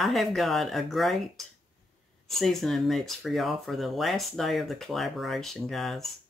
I have got a great seasoning mix for y'all for the last day of the collaboration, guys.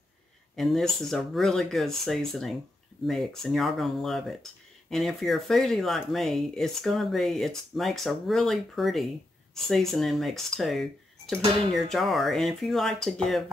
And this is a really good seasoning mix, and y'all going to love it. And if you're a foodie like me, it's going to be, it makes a really pretty seasoning mix too to put in your jar. And if you like to give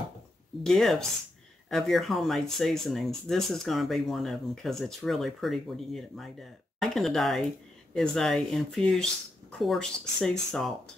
gifts of your homemade seasonings, this is going to be one of them because it's really pretty when you get it made up. Making today is a infused coarse sea salt.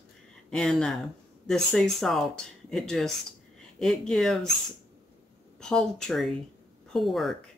And uh, this sea salt, it just, it gives poultry, pork,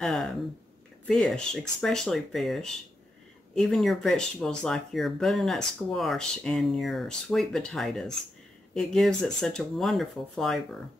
um, fish, especially fish, even your vegetables like your butternut squash and your sweet potatoes, it gives it such a wonderful flavor.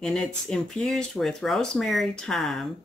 And it's infused with rosemary, thyme,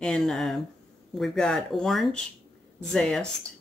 and uh, we've got orange zest,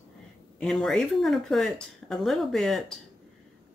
and we're even going to put a little bit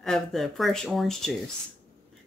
of the fresh orange juice.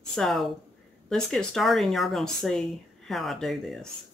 So let's get started and y'all going to see how I do this.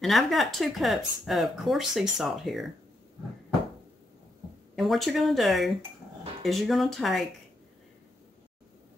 And I've got two cups of coarse sea salt here. And what you're going to do is you're going to take,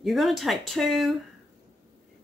you're going to take two,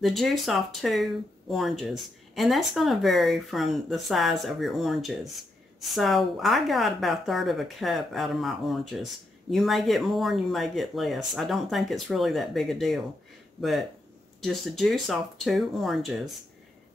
the juice off two oranges. And that's going to vary from the size of your oranges. So I got about a third of a cup out of my oranges. You may get more and you may get less. I don't think it's really that big a deal. But just the juice off two oranges.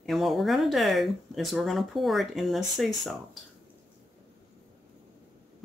And what we're going to do is we're going to pour it in the sea salt.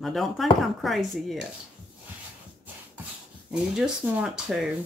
I don't think I'm crazy yet. And you just want to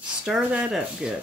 stir that up good.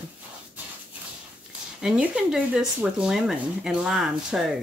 And you can do this with lemon and lime too.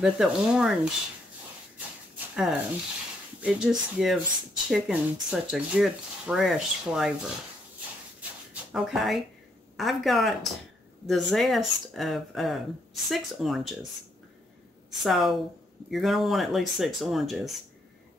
But the orange, uh, it just gives chicken such a good fresh flavor. Okay, I've got the zest of um, six oranges. So you're going to want at least six oranges.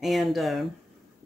And uh,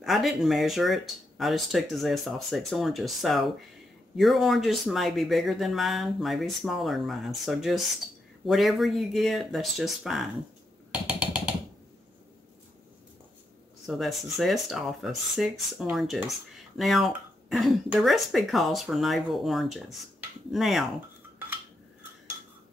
I didn't measure it. I just took the zest off six oranges. So your oranges may be bigger than mine, may be smaller than mine. So just whatever you get, that's just fine. So that's the zest off of six oranges. Now, the recipe calls for navel oranges. Now,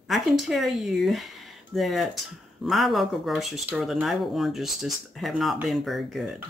I can tell you that my local grocery store, the navel oranges just have not been very good.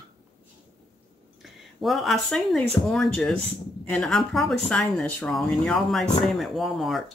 Well, I've seen these oranges, and I'm probably saying this wrong, and y'all may see them at Walmart,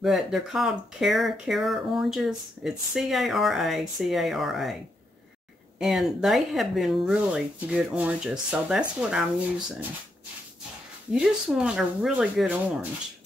but they're called Cara Cara oranges. It's C-A-R-A, C-A-R-A. And they have been really good oranges, so that's what I'm using. You just want a really good orange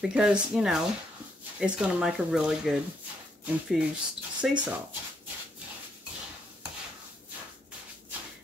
because, you know, it's going to make a really good infused sea salt.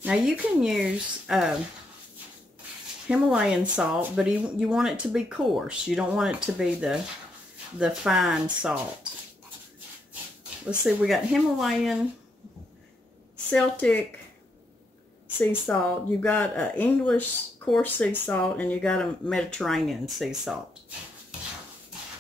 Now you can use uh, Himalayan salt, but you, you want it to be coarse. You don't want it to be the, the fine salt. Let's see, we got Himalayan, Celtic sea salt. You've got English coarse sea salt, and you got a Mediterranean sea salt.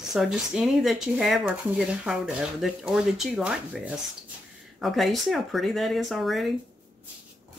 So just any that you have or can get a hold of, or that, or that you like best. Okay, you see how pretty that is already?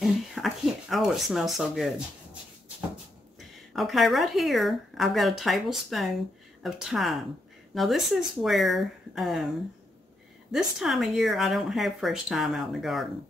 And I can't, oh, it smells so good. Okay, right here, I've got a tablespoon of thyme. Now, this is where, um, this time of year, I don't have fresh thyme out in the garden.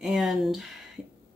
And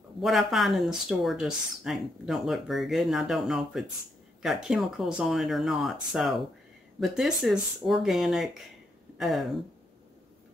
what I find in the store just don't look very good, and I don't know if it's got chemicals on it or not. So but this is organic um,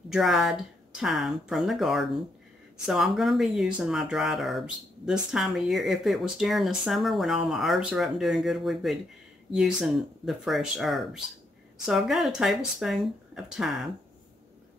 dried thyme from the garden. So I'm going to be using my dried herbs this time of year. If it was during the summer when all my herbs are up and doing good, we'd be using the fresh herbs. So I've got a tablespoon of thyme,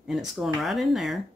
and it's going right in there.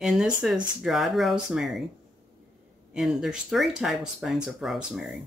And this is dried rosemary. And there's three tablespoons of rosemary.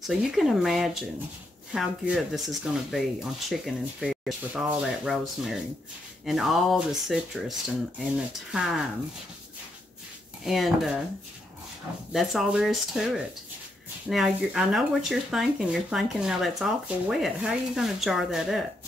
So you can imagine how good this is going to be on chicken and fish with all that rosemary and all the citrus and, and the thyme. And uh, that's all there is to it. Now, I know what you're thinking. You're thinking, now that's awful wet. How are you going to jar that up?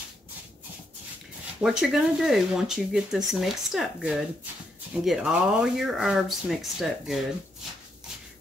what you're going to do once you get this mixed up good and get all your herbs mixed up good,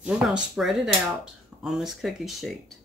we're going to spread it out on this cookie sheet.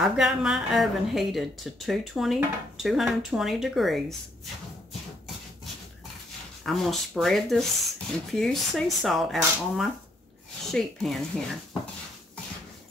I've got my oven heated to 220, 220 degrees. I'm going to spread this infused sea salt out on my sheet pan here.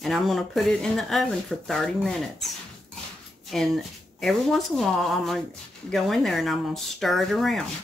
And I'm going to put it in the oven for 30 minutes. And every once in a while, I'm going to go in there and I'm going to stir it around.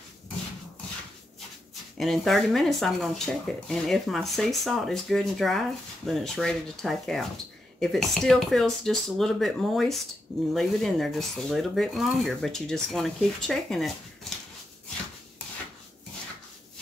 And in 30 minutes, I'm going to check it. And if my sea salt is good and dry, then it's ready to take out. If it still feels just a little bit moist, you leave it in there just a little bit longer, but you just want to keep checking it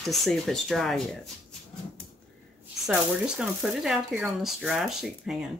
to see if it's dry yet. So we're just going to put it out here on this dry sheet pan.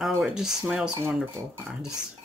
Oh, it just smells wonderful. I just,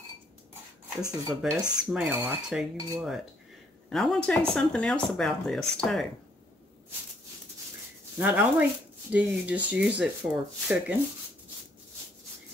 this is the best smell, I tell you what. And I want to tell you something else about this too. Not only do you just use it for cooking,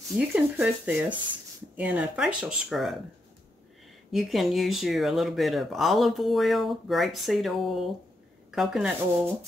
you can put this in a facial scrub. You can use you a little bit of olive oil, grapeseed oil, coconut oil,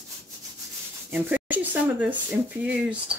and put you some of this infused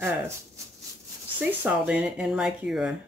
uh, sea salt in it and make you a,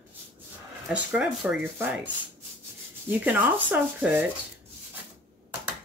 a scrub for your face. You can also put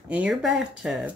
in your bathtub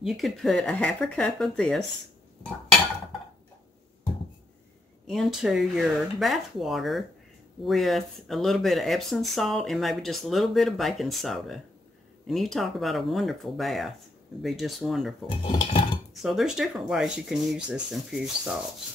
you could put a half a cup of this into your bath water with a little bit of Epsom salt and maybe just a little bit of baking soda. And you talk about a wonderful bath. It'd be just wonderful. So there's different ways you can use this infused salt.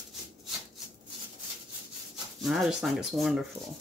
And I just think it's wonderful.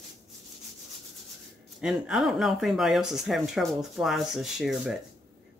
And I don't know if anybody else is having trouble with flies this year, but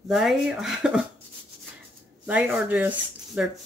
they are They are just, they're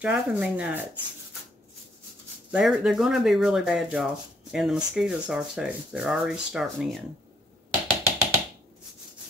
driving me nuts. They're, they're going to be really bad, y'all. And the mosquitoes are too. They're already starting in.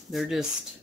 They're just,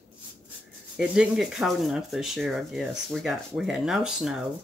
it didn't get cold enough this year, I guess. We got, we had no snow,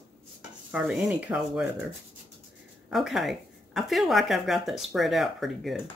hardly any cold weather. Okay, I feel like I've got that spread out pretty good.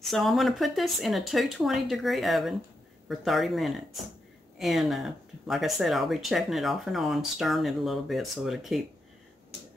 So I'm going to put this in a 220 degree oven for 30 minutes. And uh, like I said, I'll be checking it off and on, stirring it a little bit so it'll keep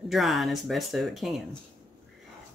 drying as best as it can.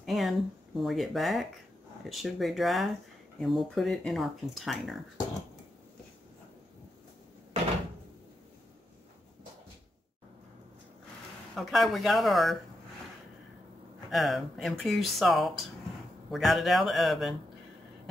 And when we get back, it should be dry, and we'll put it in our container. Okay, we got our uh, infused salt. We got it out of the oven.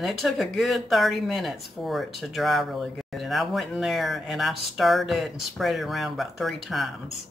And it took a good 30 minutes for it to dry really good. And I went in there and I stirred it and spread it around about three times.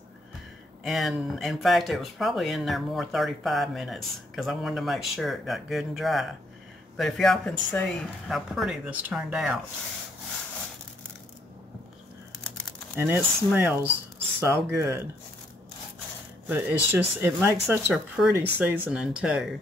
And in fact, it was probably in there more 35 minutes because I wanted to make sure it got good and dry. But if y'all can see how pretty this turned out. And it smells so good. But it's just, it makes such a pretty seasoning too.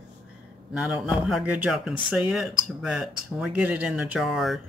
And I don't know how good y'all can see it, but when we get it in the jar,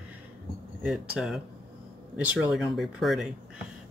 it uh, it's really going to be pretty.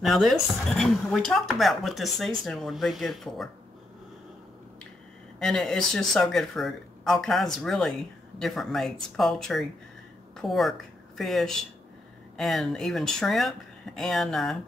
Now this, we talked about what this seasoning would be good for. And it, it's just so good for all kinds of really different meats. Poultry, pork, fish, and even shrimp. And, uh,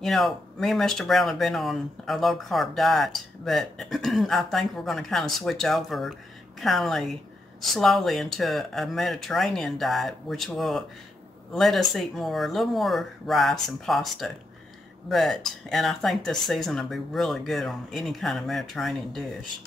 you know, me and Mr. Brown have been on a low-carb diet, but I think we're going to kind of switch over kindly slowly into a Mediterranean diet, which will let us eat more, a little more rice and pasta. But, and I think this season will be really good on any kind of Mediterranean dish.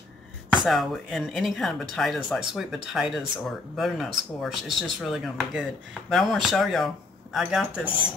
So, in any kind of potatoes, like sweet potatoes or butternut squash, it's just really going to be good. But I want to show y'all, I got this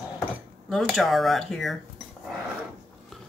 little jar right here.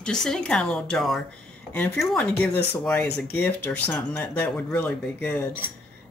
Just any kind of little jar. And if you're wanting to give this away as a gift or something, that, that would really be good.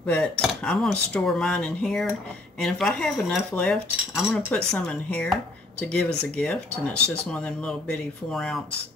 But I'm going to store mine in here. And if I have enough left, I'm going to put some in here to give as a gift. And it's just one of them little bitty four ounce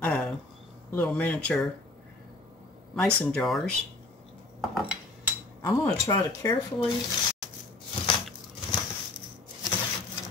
uh, little miniature mason jars. I'm going to try to carefully,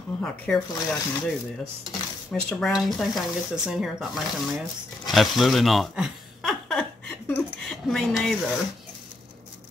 I how carefully I can do this. Mr. Brown, you think I can get this in here without making a mess? Absolutely not. Me neither.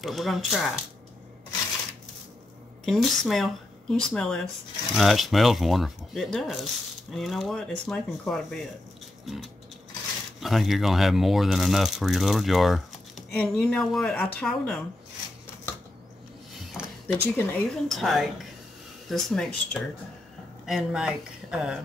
But we're gonna try. Can you smell? Can you smell this? That smells wonderful. It does. And you know what? It's making quite a bit. I think you're gonna have more than enough for your little jar. And you know what? I told them that you can even take this mixture and make uh,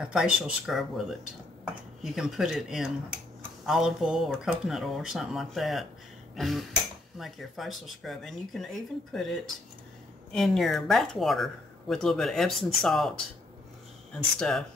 a facial scrub with it. You can put it in olive oil or coconut oil or something like that and make your facial scrub. And you can even put it in your bath water with a little bit of Epsom salt and stuff.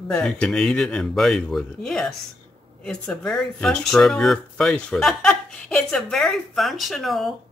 But You can eat it and bathe with it. yes, it's a very functional... And scrub your face with it. it's a very functional,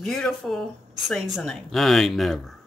beautiful seasoning. I ain't never.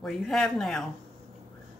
Well, you have now.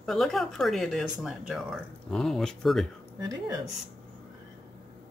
But look how pretty it is in that jar. Oh, it's pretty. It is.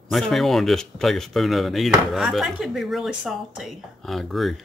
Makes So- me want to just take a spoon of it and eat it, I, I bet think it'd be really salty. I agree.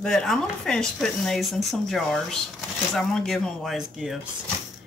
But I'm going to finish putting these in some jars because I'm going to give them away as gifts.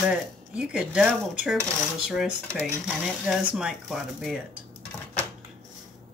But you could double, triple this recipe, and it does make quite a bit.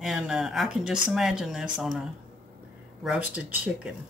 And uh, I can just imagine this on a roasted chicken.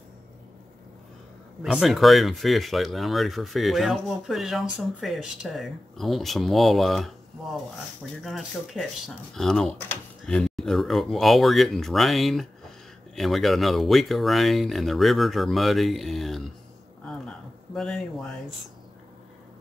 I've been craving fish lately. I'm ready for fish. Well, I'm- we'll put it on some fish too. I want some walleye. Walleye. Well, you're going to have to go catch some. I know it. And uh, all we're getting is rain, and we got another week of rain, and the rivers are muddy, and I know. But anyways,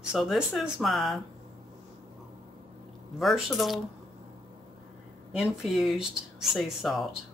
so this is my versatile infused sea salt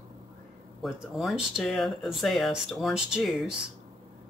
with orange zest, orange juice,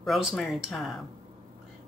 rosemary thyme.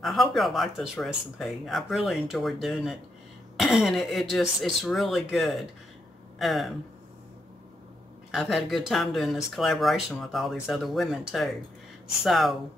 I hope y'all like this recipe. I've really enjoyed doing it. and it, it just, it's really good. Um, I've had a good time doing this collaboration with all these other women too. So,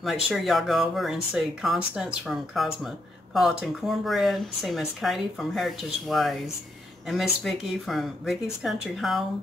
Make sure y'all go over and see Constance from Cosmopolitan Cornbread, see Miss Katie from Heritage Ways, and Miss Vicky from Vicky's Country Home,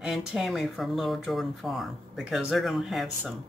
and Tammy from Little Jordan Farm, because they're going to have some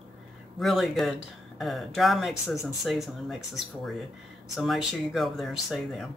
really good uh, dry mixes and seasoning mixes for you. So make sure you go over there and see them.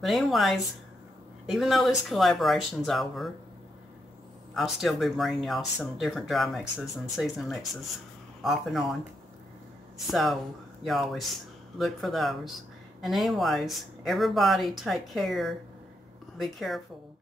But anyways, even though this collaboration's over, I'll still be bringing y'all some different dry mixes and seasoning mixes off and on. So you always look for those. And anyways, everybody take care. Be careful.